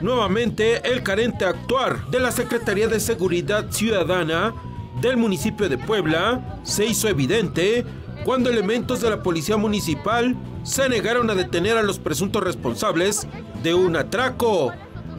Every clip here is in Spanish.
Nuevamente, el carente actuar de la Secretaría de Seguridad Ciudadana del municipio de Puebla se hizo evidente cuando elementos de la policía municipal se negaron a detener a los presuntos responsables de un atraco,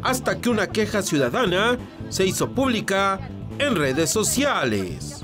hasta que una queja ciudadana se hizo pública en redes sociales.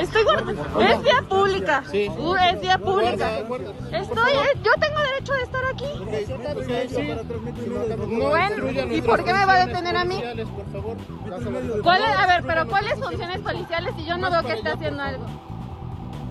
Estoy es vía pública. Sí. Es vía pública. Estoy, eh, yo tengo derecho de estar aquí. Bueno, ¿y por qué me va a detener a mí? ¿Cuál a ver, pero ¿cuáles funciones policiales si yo no veo que esté haciendo algo?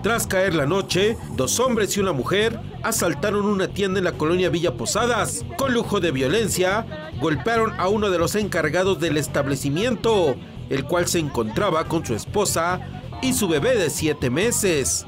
Tras caer la noche, dos hombres y una mujer asaltaron una tienda en la colonia Villa Posadas. Con lujo de violencia, golpearon a uno de los encargados del establecimiento, el cual se encontraba con su esposa y su bebé de siete meses.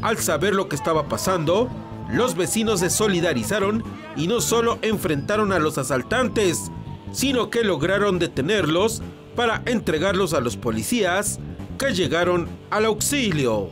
Al saber lo que estaba pasando, los vecinos se solidarizaron y no solo enfrentaron a los asaltantes, sino que lograron detenerlos para entregarlos a los policías que llegaron al auxilio.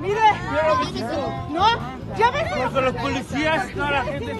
Mire, no, ya los policías, toda la gente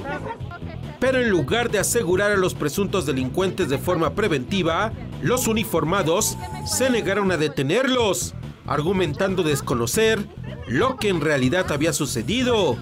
Pero en lugar de asegurar a los presuntos delincuentes de forma preventiva, los uniformados se negaron a detenerlos, argumentando desconocer lo que en realidad había sucedido,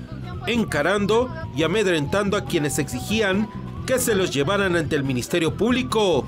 encarando y amedrentando a quienes exigían que se los llevaran ante el Ministerio Público.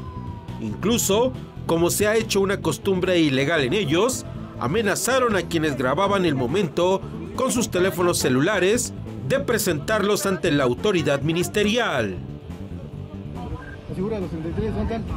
Incluso, como se ha hecho una costumbre ilegal en ellos, amenazaron a quienes grababan el momento con sus teléfonos celulares de presentarlos ante la autoridad ministerial.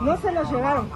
No se los llevaron.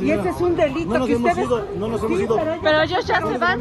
y ese es un delito no nos que hemos ustedes... ido, no nos hemos Sí, ido. pero Pero ellos ya se van.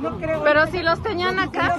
No creo. Pero si los tenían acá.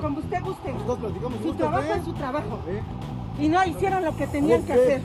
Como usted guste. Nosotros platicamos. Su Usted trabajo es su trabajo. ¿Eh? Y no hicieron lo que tenían que ¿Cómo que? hacer.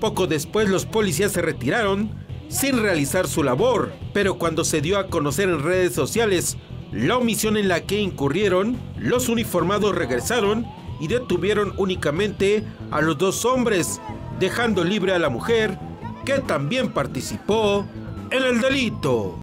Poco después los policías se retiraron sin realizar su labor, pero cuando se dio a conocer en redes sociales la omisión en la que incurrieron, los uniformados regresaron y detuvieron únicamente a los dos hombres, dejando libre a la mujer que también participó en el delito.